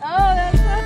ああ、やます